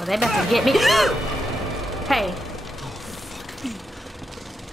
Oh, they about to get me. hey.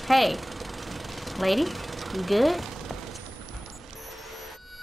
Hey. Lady, you good?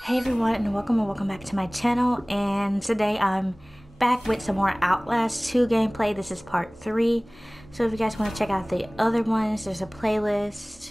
Hey everyone and welcome and welcome back to my channel and today I'm back with some more Outlast 2 gameplay. This is part 3. So if you guys want to check out the other ones, there's a playlist.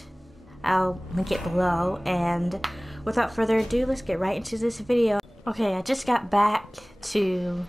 I'll link it below and without further ado, let's get right into this video. Okay, I just got back to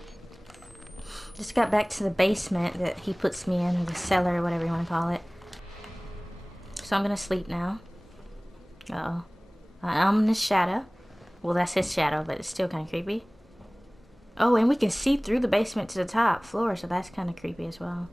just got back to the basement that he puts me in, or the cellar, whatever you want to call it. So I'm gonna sleep now. Uh oh. I'm in the shadow. Well, that's his shadow, but it's still kind of creepy. Oh, and we can see through the basement to the top floor, so that's kind of creepy as well.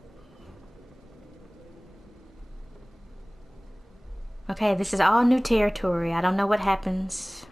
Okay, this is all new territory. I don't know what happens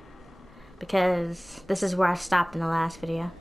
because this is where I stopped in the last video.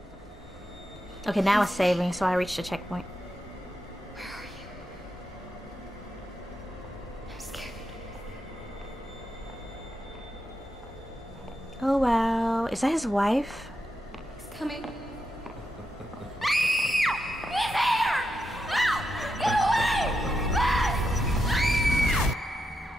Okay, now it's saving, so I reached a checkpoint. Where are you? I'm scared. Oh wow, is that his wife? He's coming. He's here! Get away!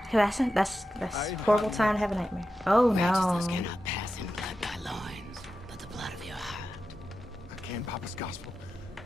Okay, that's that's that's horrible time to have a nightmare. Oh Righteousness no. Papa's gospel.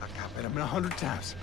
I copied him a hundred times.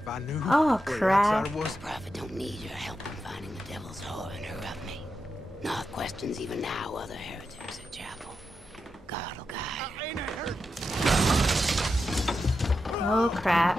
If I knew Oh, where the crap. outsider was, The prophet don't need your help in finding the devil's whore and her of me. Knoth questions even now other heretics at chapel. God will guide. I ain't a hurt. Oh crap.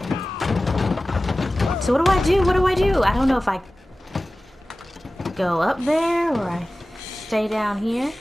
So what do I do? What do I do? I don't know if I go up there or I stay down here.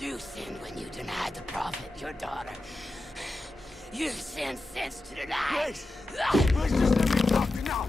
You sinned when you denied the prophet, your daughter. You sinned since to deny. Please. Please just let me talk to now.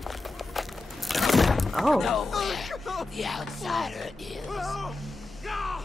Oh. Nowhere the outsider is. Oh, no.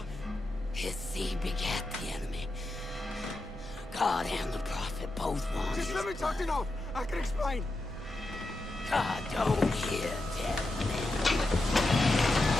His seed begat the enemy. God and the prophet both want Just his let me talk to now. I can explain. God don't hear dead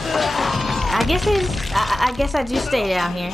I guess it's I, I guess I do stay down here.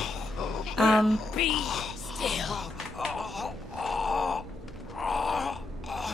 Um Be still.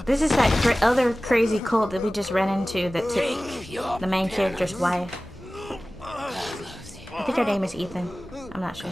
This is that other crazy cult that we just ran into that took the main character's wife. I think her name is Ethan. I'm not sure.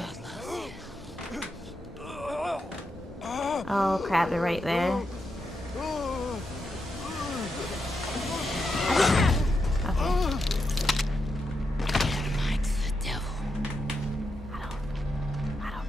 Oh crap, they're right there.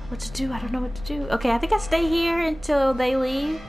What to do. I don't know what to do. Okay, I think I stay here until they leave.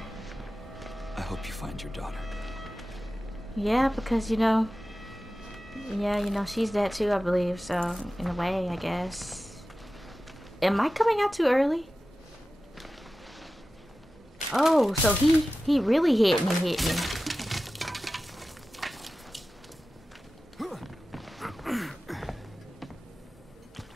Yeah, because you know Yeah, you know, she's dead too, I believe, so in a way, I guess. Am I coming out too early? Oh, so he he really hit me, hit me.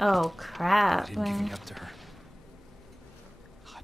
Oh I crap, didn't man. up to her.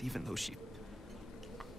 Even though she.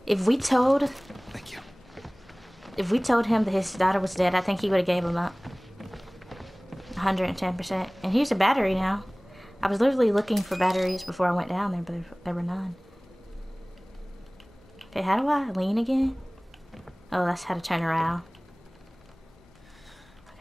If we told. If we told him that his daughter was dead, I think he would have gave him up. 110%. And here's a battery now. I was literally looking for batteries before I went down there, but there, there were none. Okay, how do I lean again? Oh, that's how to turn around.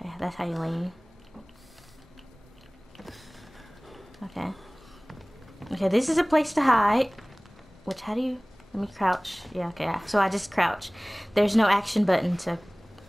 Okay, that's how you lean. Okay. Okay, this is a place to hide. Which, how do you... Let me crouch. Yeah, okay. So I just crouch. There's no action button to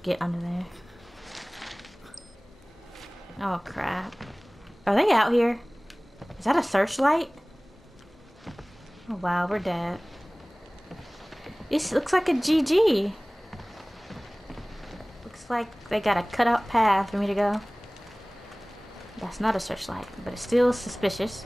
get under there. Oh, crap. Are they out here? Is that a searchlight? Oh, wow. We're dead. This looks like a GG. Looks like they got a cut-out path for me to go. That's not a searchlight, but it's still suspicious.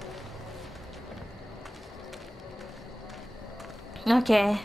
Okay.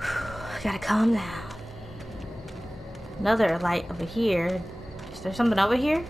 I Gotta calm down. Another light over here. Is there something over here?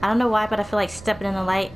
I don't know why, but I feel like stepping in the light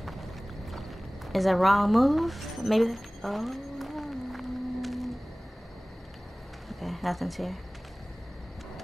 is a wrong move. Maybe. Oh. Okay, nothing's here.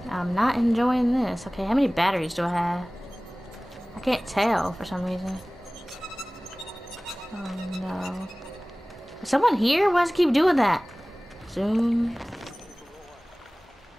I'm not enjoying this. Okay, how many batteries do I have? I can't tell for some reason. Oh no. Is someone here? Why does it keep doing that? Zoom.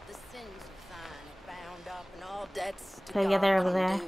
The sins are and bound up and all debts to Okay, yeah, they're over there.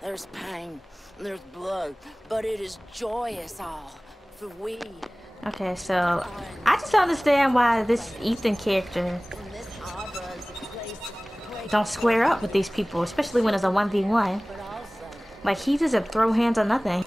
There's pain, there's blood, but it is joyous all, for we Okay, so I just don't understand why this Ethan character in this harbor is a place of great don't square up with these people, especially when it's a 1v1. Like, he doesn't throw hands on nothing.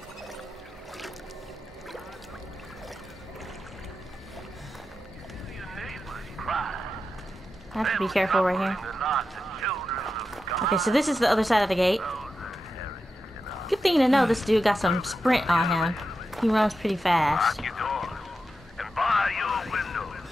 I have to be careful right here. Okay, so this is the other side of the gate. Good thing to know this dude got some sprint on him. He runs pretty fast. Lock your doors and bar your windows.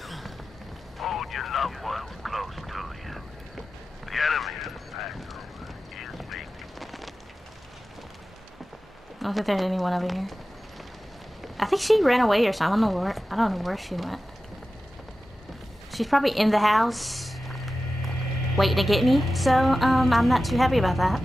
Hold your loved ones close to you. The enemy is weak. I don't think there's anyone over here. I think she ran away or something. I don't know where. I don't know where she went. She's probably in the house, waiting to get me. So um, I'm not too happy about that.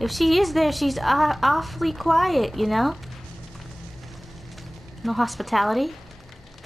If she is there, she's uh, awfully quiet, you know. No hospitality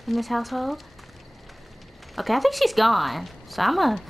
in this household. Okay, I think she's gone. So I'm gonna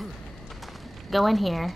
go in here.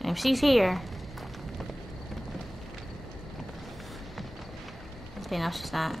And if she's here. Okay, no, she's not.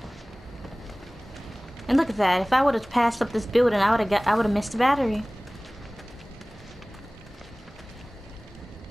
And look at that. If I would have passed up this building, I would have got I would have missed a battery.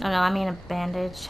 Oh no, I mean a bandage.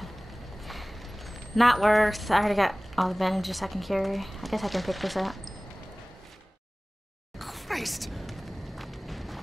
Not worth. I already got all the bandages I can carry. I guess I can pick this up.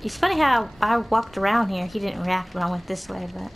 It's funny how I walked around here. He didn't react when I went this way, but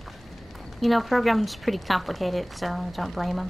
you know, program's pretty complicated, so I don't blame him.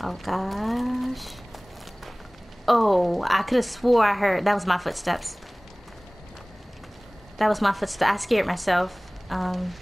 Oh gosh. Oh, I could have swore I heard that was my footsteps. That was my footsteps. I scared myself. Um,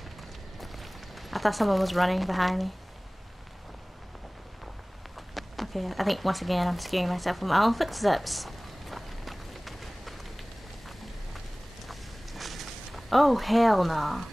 I thought someone was running behind me. Okay, I think once again I'm scaring myself with my own footsteps. Oh, hell no. Please? those who fell against our God shall fall. Their infants dashed to pieces all. Their women with child shall hell ripped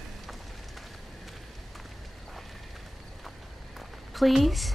Please?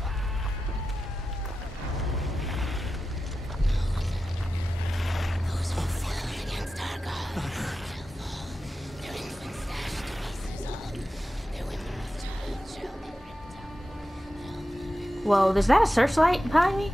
Whoa, is that a searchlight behind me?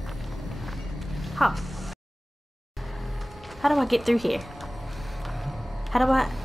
Huh. How do I get through here? How do I...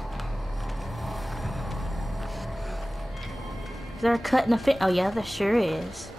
Is there a cut in the fit? Oh yeah, there sure is.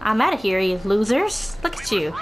I'm out of here, you losers. Look at you.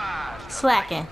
Slacking.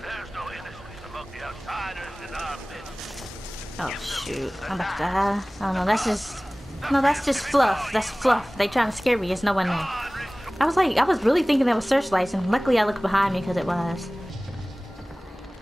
There's no innocence among the outsiders in our midst. Oh shoot, I'm about to die. Oh no, that's just... No, that's just fluff. That's fluff. They trying to scare me. There's no one there. I was like, I was really thinking that was searchlights, and luckily I looked behind me because it was.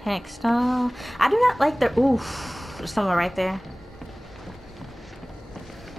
Hex, no. I do not like the. Oof. There's someone right there.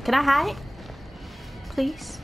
Can I hide? Please?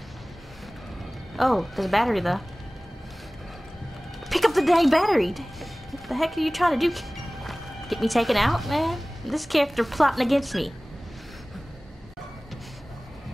Oh, there's a battery though. Pick up the dang battery! What the heck are you trying to do? Get me taken out, man? This character plotting against me.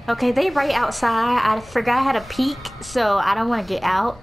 Okay, they right outside. I forgot how to peek, so I don't want to get out.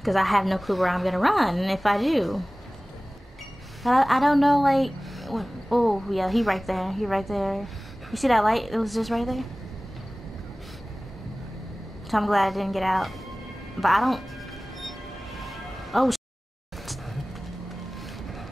Because I have no clue where I'm going to run if I do. I, I don't know, like... Oh, yeah, he right there. He right there. You see that light? It was just right there. So I'm glad I didn't get out. But I don't... Oh.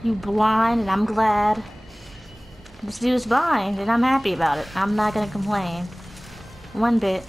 You blind, and I'm glad. This dude's blind, and I'm happy about it. I'm not gonna complain. One bit.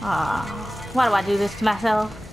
Ah, why do I do this to myself?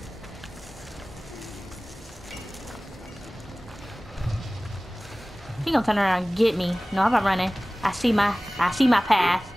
He gonna turn around and get me. No, I'm not running. I see my, I see my path.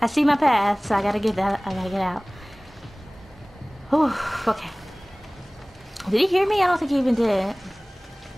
I see my path, so I gotta get that. I gotta get out. Whew, okay. Did he hear me? I don't think he even did.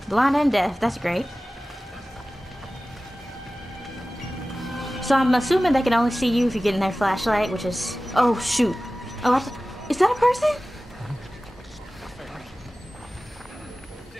Blind and deaf. That's great. So I'm assuming they can only see you if you get in their flashlight, which is... Oh, shoot. Oh, is that a person?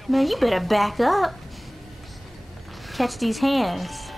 Man, you better back up. Catch these hands.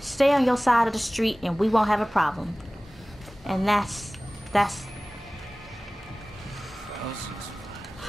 Stay on your side of the street and we won't have a problem. And that's that's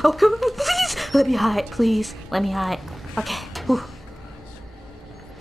Oh come on, please let me hide, please. Let me hide. Okay.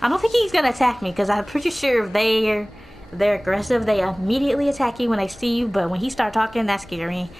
I don't think he's gonna attack me because I'm pretty sure if they're they're aggressive, they immediately attack you when they see you, but when he start talking, that's scary.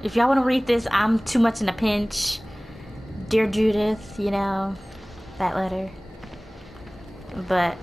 If y'all want to read this, I'm too much in a pinch. Dear Judith, you know, that letter. But,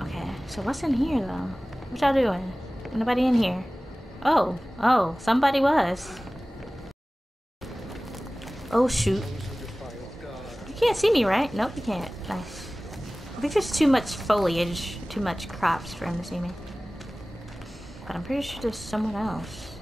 okay, so what's in here though? What y'all doing? Nobody in here. Oh, oh, somebody was. Oh shoot. You can't see me, right? Nope, you can't. Nice. I think there's too much foliage, too much crops for him to see me. But I'm pretty sure there's someone else.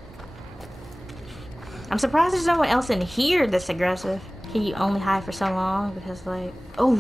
I'm surprised there's no one else in here that's aggressive. Can you only hide for so long? Because like, oh,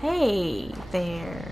hey there.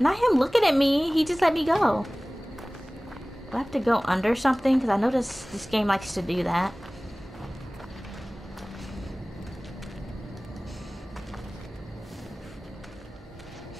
Not him looking at me. He just let me go. Do I have to go under something? Because I noticed this game likes to do that.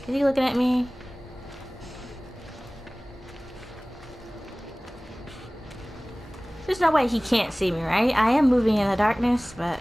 Is he looking at me? There's no way he can't see me, right? I am moving in the darkness, but...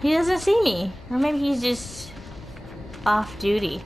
He doesn't see me. Or maybe he's just off duty.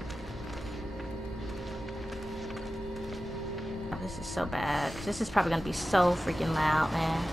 Oh, this is so bad. This is probably gonna be so freaking loud, man.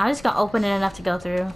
I'm just gonna open it enough to go through.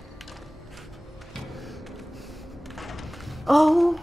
Oh!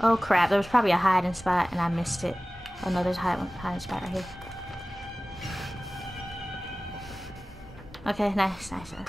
Oh crap, there was probably a hiding spot and I missed it. Oh no, there's a hiding, hiding spot right here. Okay, nice, nice, nice.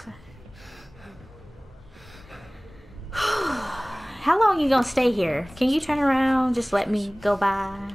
How long you gonna stay here? Can you turn around? Just let me go by.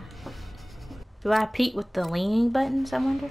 Do I peek with the leaning buttons, I wonder?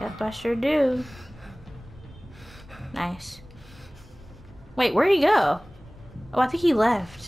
Yep, I sure do. Nice. Wait, where'd he go? Oh, I think he left.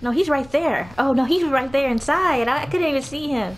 No, he's right there. Oh, no, he's right there inside. I couldn't even see him.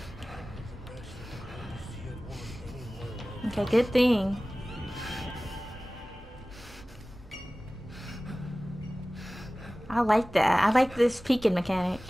Okay, good thing. I like that. I like this peeking mechanic.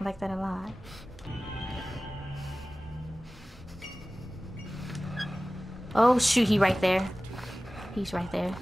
I like that a lot. Oh, shoot, he right there. He's right there.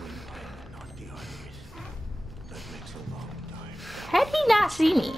Did he not see me?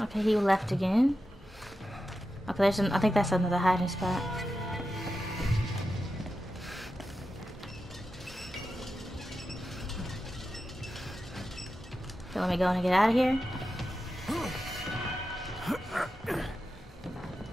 Okay, he left again. Okay, there's an, I think that's another hiding spot. Let me go and get out of here.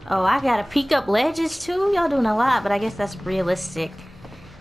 Oh, I gotta peek up ledges too? Y'all doing a lot, but I guess that's realistic.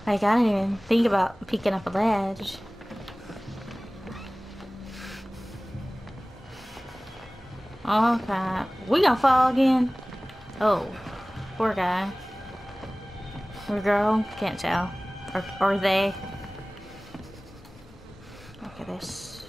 Like, I didn't even think about peeking up a ledge. Crap. We gonna fall again? Oh, poor guy. Or girl, can't tell. Or, or they. Look at this.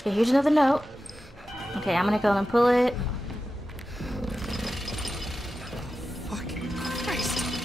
Okay, here's another note. Okay, I'm gonna go and pull it.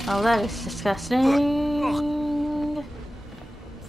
Oh, that is disgusting.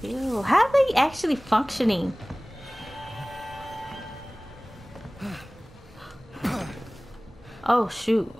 Ew, how are they actually functioning? Oh, shoot.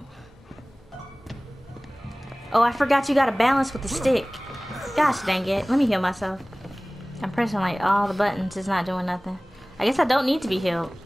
Oh, I forgot you got to balance with the stick. Gosh dang it. Let me heal myself. I'm pressing like all the buttons. It's not doing nothing. I guess I don't need to be healed.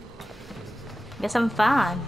Guess I'm fine.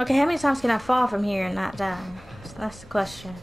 Okay, how many times can I fall from here and not die? That's the question.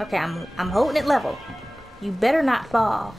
Okay, I'm I'm holding it level. You better not fall.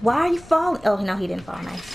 Why are you falling? Oh no, he didn't fall. Nice.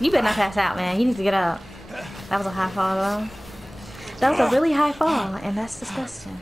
You better not pass out, man. You need to get up. That was a high fall, though. That was a really high fall, and that's disgusting.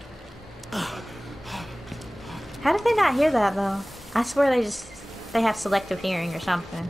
How did they not hear that, though? I swear they just they have selective hearing or something.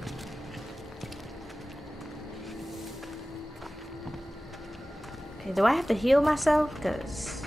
Do I have to heal myself? Because...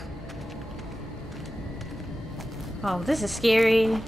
Oh, this is scary.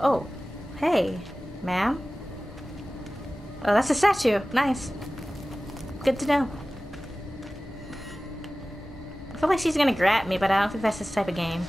Oh, hey, ma'am. Oh, that's a statue. Nice. Good to know. I feel like she's gonna grab me, but I don't think that's this type of game.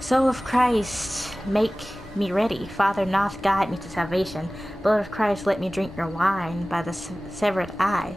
So of Christ, make me ready. Father, Knoth, guide me to salvation. Blood of Christ, let me drink your wine by the severed eye.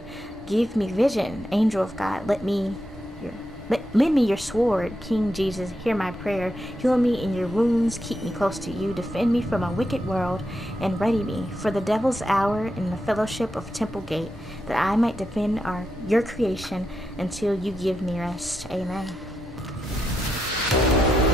Give me vision. Angel of God, let me your let, lend me your sword, King Jesus. Hear my prayer. Heal me in your wounds. Keep me close to you. Defend me from a wicked world, and ready me for the devil's hour in the fellowship of Temple Gate, that I might defend our your creation until you give me rest. Amen.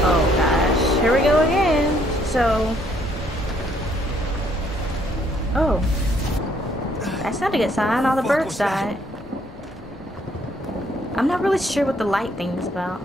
Oh gosh, here we go again. So, oh, that's not a good sign. All the birds died. I'm not really sure what the light thing is about.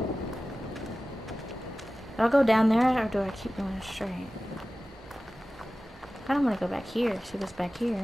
Do I go down there or do I keep going straight? I don't want to go back here. See what's back here.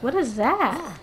What is that?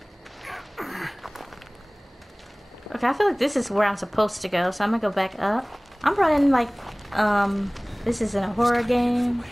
Okay, I feel like this is where I'm supposed to go, so I'm gonna go back up. I'm running like, um, this isn't a horror game.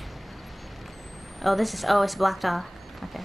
Oh, this is, oh, it's blocked off. Okay.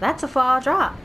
That's a fall drop.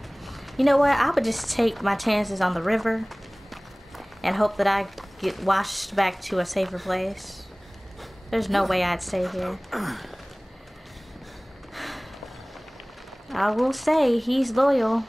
You know what? I would just take my chances on the river and hope that I get washed back to a safer place. There's no way I'd stay here. I will say, he's loyal.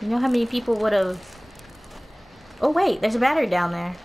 You know how many people would have... Oh wait, there's a battery down there.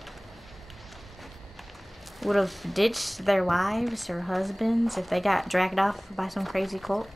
Would have ditched their wives or husbands if they got dragged off by some crazy cult.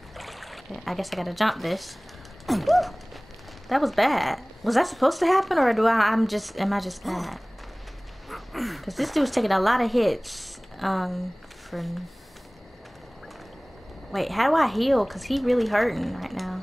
I guess I gotta jump this. That was bad. Was that supposed to happen or do I, I'm just, am I just bad? Because this dude's taking a lot of hits, um, from... Wait, how do I heal? Because he really hurting right now.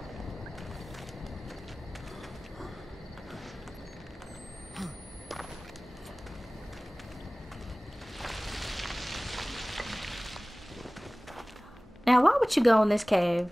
Now, why would you go in this cave?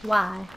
Why?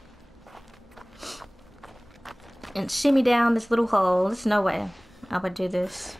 And shimmy down this little hole. There's no way I would do this.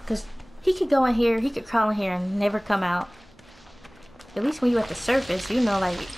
Because he could go in here, he could crawl in here and never come out. At least when you're at the surface, you know, like...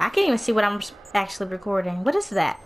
I can't even see what I'm actually recording. What is that?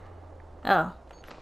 Oh.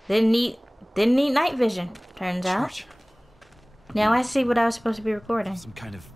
Didn't need, didn't need night vision, turns out. Now I see what I was supposed to be recording. Some kind of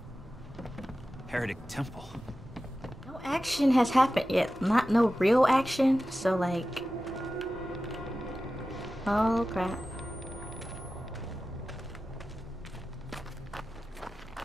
heretic temple. No action has happened yet. Not no real action. So like... Oh crap.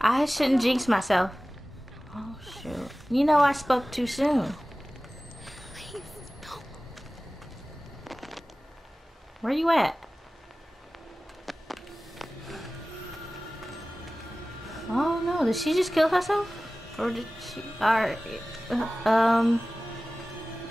I shouldn't jinx myself. Oh shoot. You know I spoke too soon. Please, no. Where are you at? Oh no, did she just kill herself? Or did she... Alright. uh, um...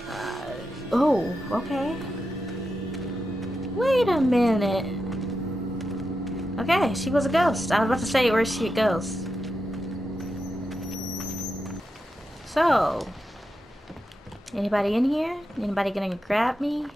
Uh, oh, okay. Wait a minute. Okay, she was a ghost. I was about to say, where's she a ghost? So... Anybody in here? Anybody gonna grab me?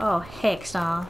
Oh, heck no.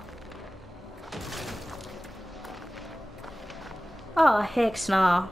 Oh, heck no.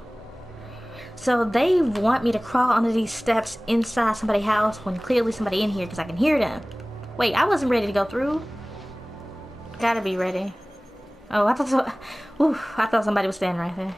So they want me to crawl under these steps inside somebody's house when clearly somebody in here because I can hear them. Wait, I wasn't ready to go through. Gotta be ready. Oh, I thought so. Ooh, I thought somebody was standing right there.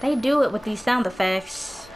They do it with these sound effects.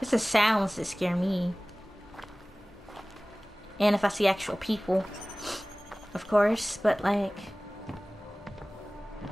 It's the sounds that scare me. And if I see actual people, of course. But like,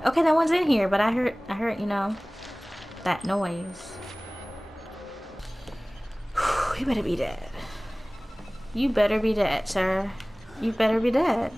okay, that one's in here. But I heard, I heard, you know, that noise. you better be dead. You better be dead, sir. You better be dead.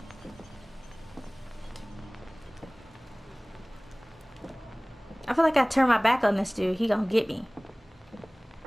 I feel like I turned my back on this dude. He gonna get me.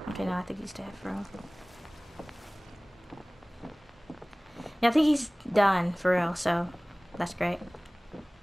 Okay, no, I think he's dead, bro. Yeah, I think he's done for real, so that's great.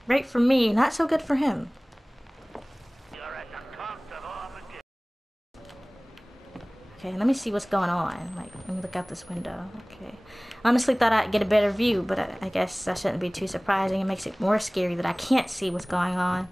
Great for me, not so good for him. Okay, let me see what's going on. Like, let me look out this window. Okay. Honestly thought I'd get a better view, but I, I guess that shouldn't be too surprising. It makes it more scary that I can't see what's going on.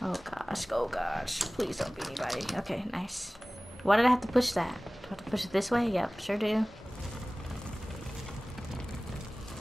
Oh gosh, oh gosh. Please don't be anybody. Okay, nice. Why did I have to push that? Do I have to push it this way? Yep, sure do.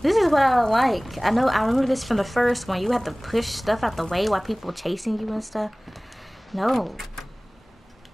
This is what I don't like. I know, I remember this from the first one. You have to push stuff out the way while people chasing you and stuff. No.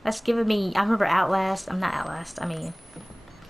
That's giving me. I remember Outlast. I'm not Outlast. I mean,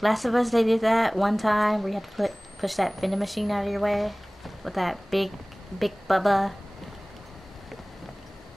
Last of Us. They did that one time where you had to put push that vending machine out of your way with that big, big Bubba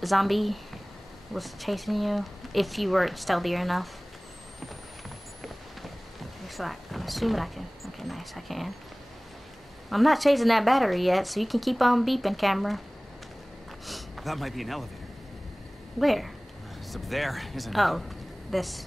zombie was chasing you if you were stealthy enough. So I, I'm assuming I can. Okay, nice. I can. I'm not chasing that battery yet, so you can keep on beeping, camera. That might be an elevator. Where? It's up there, isn't it? Oh, this.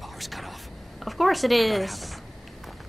Power's cut off. Of course it is.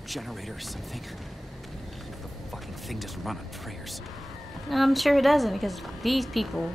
Generator or something. The fucking thing doesn't run on prayers. I'm sure it doesn't because these people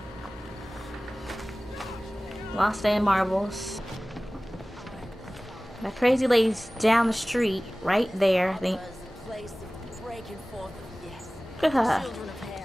lost their marbles. That crazy lady's down the street, right there. I think.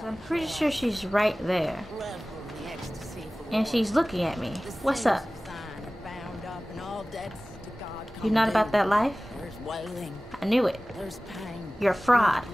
I'm pretty sure she's right there. And she's looking at me. What's up? of thine are bound up and all debts to God You not about that life? I knew it. You're a fraud.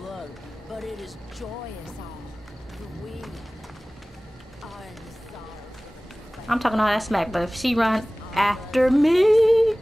I'm talking all that smack, but if she run after me,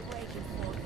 Breaking forth of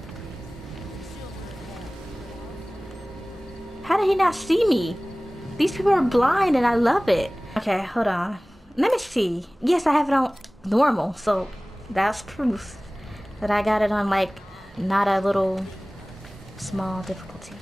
yes. Children of hell. How did he not see me? These people are blind and I love it. Okay, hold on. Let me see. Yes, I have it on normal, so that's proof that I got it on like not a little small difficulty.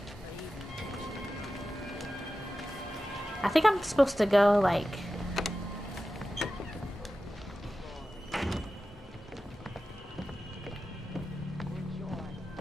I think I'm supposed to go like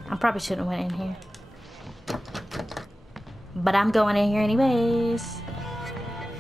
I probably shouldn't have went in here. But I'm going in here anyways.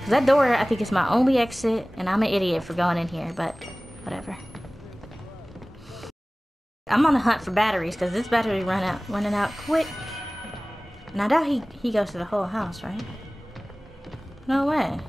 'Cause That door, I think, is my only exit, and I'm an idiot for going in here, but whatever. I'm on the hunt for batteries, because this battery run out, running out quick. And I doubt he, he goes to the whole house, right? No way.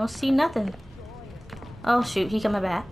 Don't see nothing. Oh shoot, he coming back.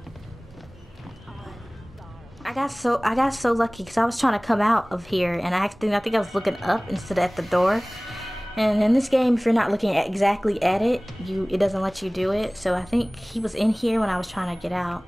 I got so I got so lucky because I was trying to come out of here and I actually I think I was looking up instead of at the door. And in this game, if you're not looking at exactly at it, you it doesn't let you do it. So I think he was in here when I was trying to get out.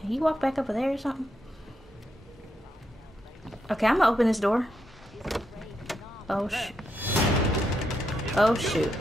Can he walk back up there or something? Okay, I'm gonna open this door. Oh shoot. Oh shoot.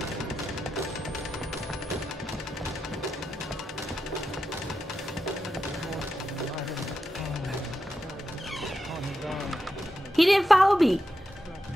He didn't follow me.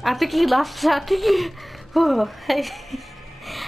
I think he lost to you. Whew.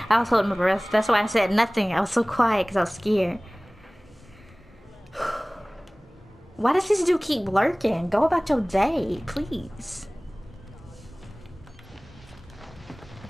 I was holding my breath. That's why I said nothing. I was so quiet because I was scared. Why does this dude keep lurking? Go about your day, please.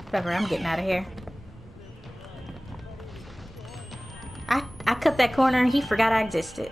Whatever, I'm getting out of here. I, I cut that corner and he forgot I existed.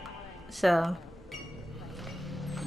So,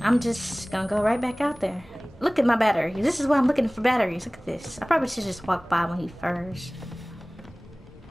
I'm just gonna go right back out there. Look at my batteries. This is why I'm looking for batteries. Look at this. I probably should just walk by when he first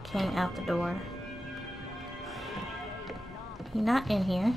came out the door. He not in here.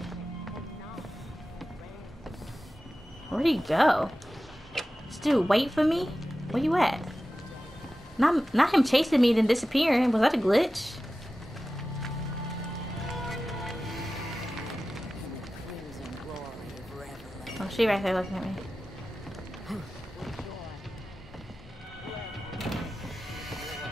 Where'd he go? This dude wait for me? Where you at? Not, not him chasing me then disappearing. Was that a glitch? Oh she right there looking at me.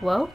Whoa.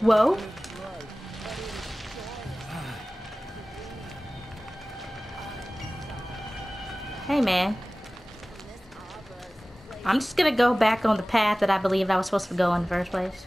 Whoa. Man. I'm just gonna go back on the path that I believed I was supposed to go in the first place.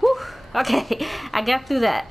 Whew. Okay, I got through that.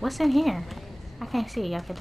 What's in here? I can't see. Okay.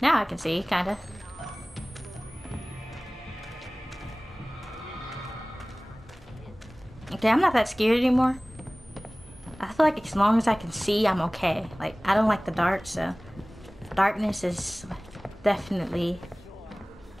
Now I can see, kinda. Okay, I'm not that scared anymore. Feel like as long as I can see, I'm okay. Like, I don't like the dark, so darkness is definitely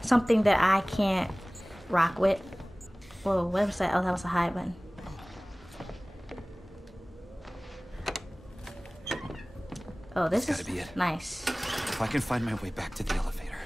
something that I can't rock with. Whoa, what was that? Oh, that was a hide button. Oh, this is be it. nice. If I can find my way back to the elevator.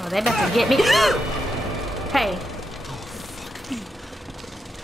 Oh, they about to get me. hey.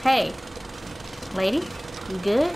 Hey. Lady, you good?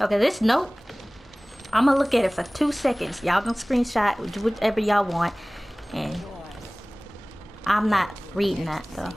Okay, this note, I'm gonna look at it for two seconds. Y'all gonna screenshot, do whatever y'all want. And I'm not reading that though.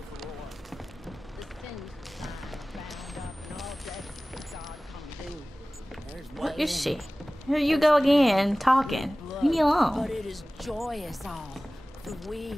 What is she? Here you go again, talking. Leave me alone. But it is joyous all, for we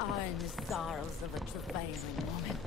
are in the sorrows of a travailing woman.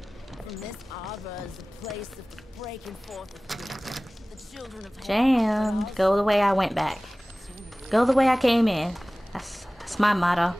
From this arbor is a place of the breaking forth of. The children of Jam. Go the way I went back. Go the way I came in. That's that's my motto.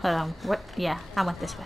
Hold on. What? Yeah, I went this way.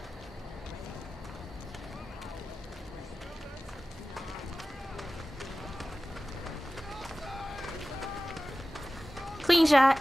Shot.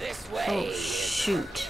This oh, way. Oh shoot.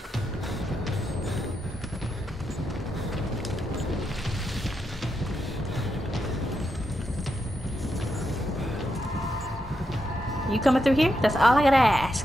You coming through here? That's all I gotta ask.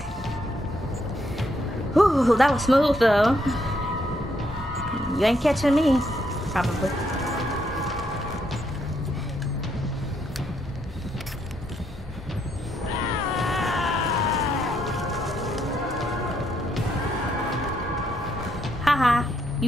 Whew, that was smooth though. You ain't catching me, probably.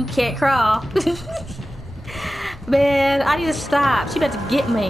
You can't crawl. man, I need to stop. She about to get me.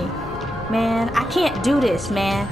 Man, I can't do this, man.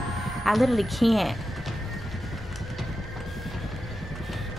I literally can't.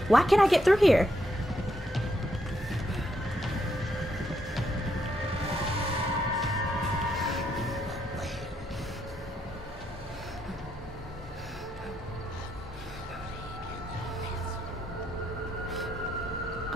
Why can't I get through here?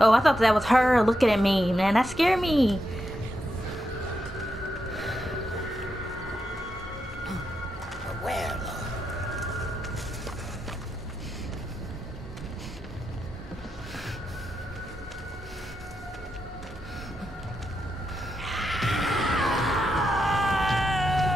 Oh, I thought that was her looking at me, man. That scared me.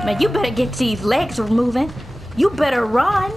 Man, you better get these legs moving. You better run.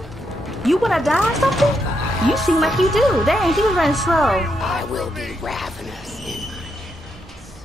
You wanna die or something? You seem like you do. Dang, he was running slow. I will be ravenous in my vengeance.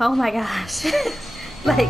Oh my gosh. like,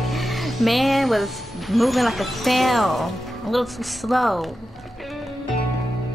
man was moving like a snail. A little too slow.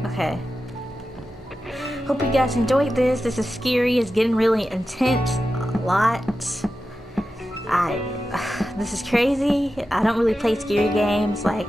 Okay. Hope you guys enjoyed this. This is scary. It's getting really intense. A lot. I. This is crazy. I don't really play scary games. Like,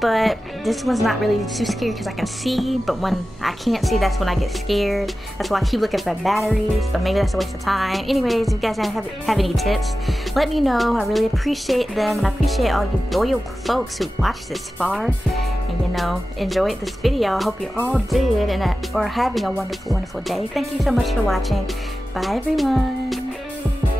but this one's not really too scary because I can see, but when I can't see, that's when I get scared. That's why I keep looking for batteries, but maybe that's a waste of time. Anyways, if you guys have, have any tips, let me know. I really appreciate them, and I appreciate all you loyal folks who watched this far and, you know, enjoyed this video. I hope you all did and uh, are having a wonderful, wonderful day. Thank you so much for watching. Bye, everyone.